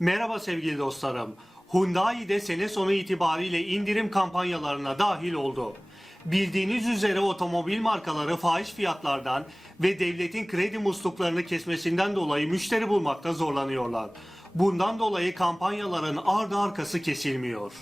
Merhaba sevgili dostlarım. Hyundai de sene sonu itibariyle indirim kampanyalarına dahil oldu. Bildiğiniz üzere otomobil markaları fahiş fiyatlardan ve devletin kredi musluklarını kesmesinden dolayı müşteri bulmakta zorlanıyorlar. Bundan dolayı kampanyaların ardı arkası kesilmiyor.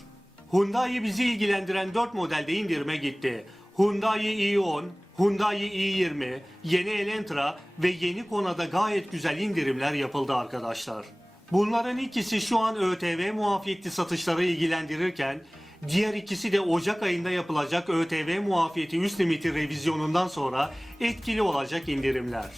Hyundai bizi ilgilendiren 4 modelde indirime gitti. Hyundai i10, Hyundai i20, yeni Elantra ve yeni Kona'da gayet güzel indirimler yapıldı arkadaşlar. Bunların ikisi şu an ÖTV muafiyetli satışları ilgilendirirken diğer ikisi de Ocak ayında yapılacak ÖTV muafiyeti üst limiti revizyonundan sonra etkili olacak indirimler.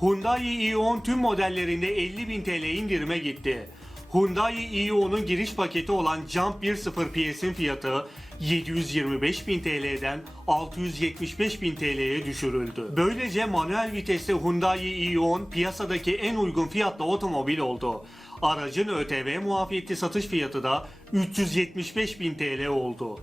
Hyundai i10 tüm modellerinde 50.000 TL indirime gitti. Hyundai i10'un giriş paketi olan Jump 1.0 PS'in fiyatı 725.000 TL'den 675.000 TL'ye düşürüldü. Böylece manuel vitesli Hyundai i10 piyasadaki en uygun fiyatlı otomobil oldu. Aracın ÖTV muafiyetli satış fiyatı da 375.000 TL oldu.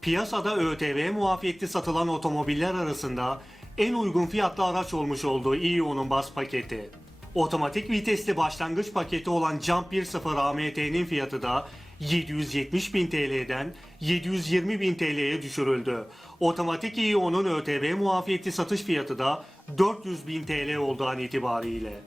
Piyasada ÖTV muafiyetli satılan otomobiller arasında en uygun fiyatlı araç olmuş olduğu i10'un bas paketi. Otomatik vitesli başlangıç paketi olan Jump 1.0 AMT'nin fiyatı da 770.000 TL'den 720.000 TL'ye düşürüldü. Otomatik i10'un ÖTV muafiyetli satış fiyatı da 400.000 TL olduğu an itibariyle.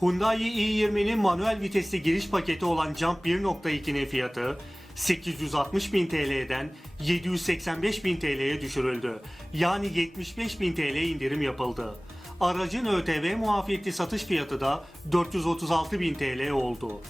Hyundai i20'nin manuel vitesli giriş paketi olan Jump 1.2'nin fiyatı 860.000 TL'den 785.000 TL'ye düşürüldü. Yani 75.000 TL indirim yapıldı. Aracın ÖTV muafiyetli satış fiyatı da 436.000 TL oldu.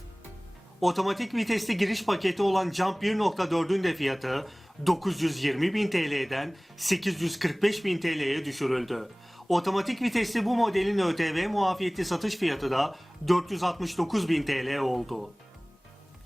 Otomatik vitesli giriş paketi olan Jump 1.4'ün de fiyatı 920.000 TL'den 845.000 TL'ye düşürüldü. Otomatik vitesli bu modelin ÖTV muafiyetli satış fiyatı da 469.000 TL oldu.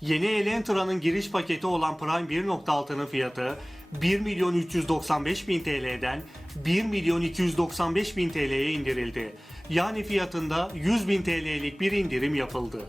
Yeni Elantra'nın giriş paketi olan Prime 1.6'nın fiyatı 1 milyon 395 bin TL'den 1 milyon 295 bin TL'ye indirildi. Yani fiyatında 100 bin TL'lik bir indirim yapıldı.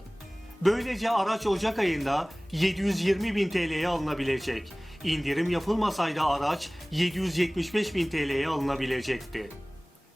Böylece araç Ocak ayında 720 bin TL'ye alınabilecek. İndirim yapılmasaydı araç 775 bin TL'ye alınabilecekti.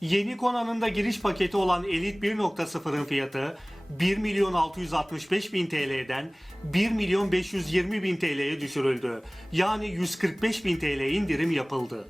Yeni Kona'nın da giriş paketi olan Elite 1.0'ın fiyatı 1 milyon 665 bin TL'den 1 milyon 520 bin TL'ye düşürüldü. Yani 145 bin TL indirim yapıldı.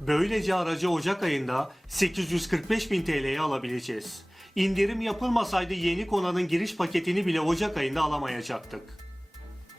Böylece aracı Ocak ayında 845 bin TL'ye alabileceğiz. İndirim yapılmasaydı yeni Kona'nın giriş paketini bile Ocak ayında alamayacaktık.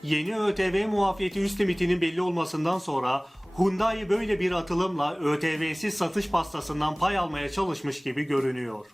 Yeni ÖTV muafiyeti üst limitinin belli olmasından sonra Hyundai böyle bir atılımla ÖTV'siz satış pastasından pay almaya çalışmış gibi görünüyor.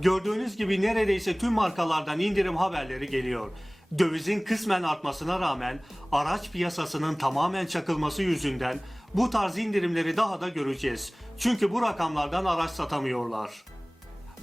Gördüğünüz gibi neredeyse tüm markalardan indirim haberleri geliyor. Dövizin kısmen artmasına rağmen araç piyasasının tamamen çakılması yüzünden bu tarz indirimleri daha da göreceğiz. Çünkü bu rakamlardan araç satamıyorlar.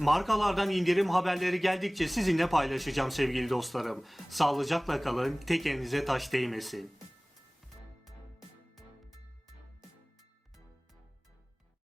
Markalardan indirim haberleri geldikçe sizinle paylaşacağım sevgili dostlarım. Sağlıcakla kalın, tek elinize taş değmesin.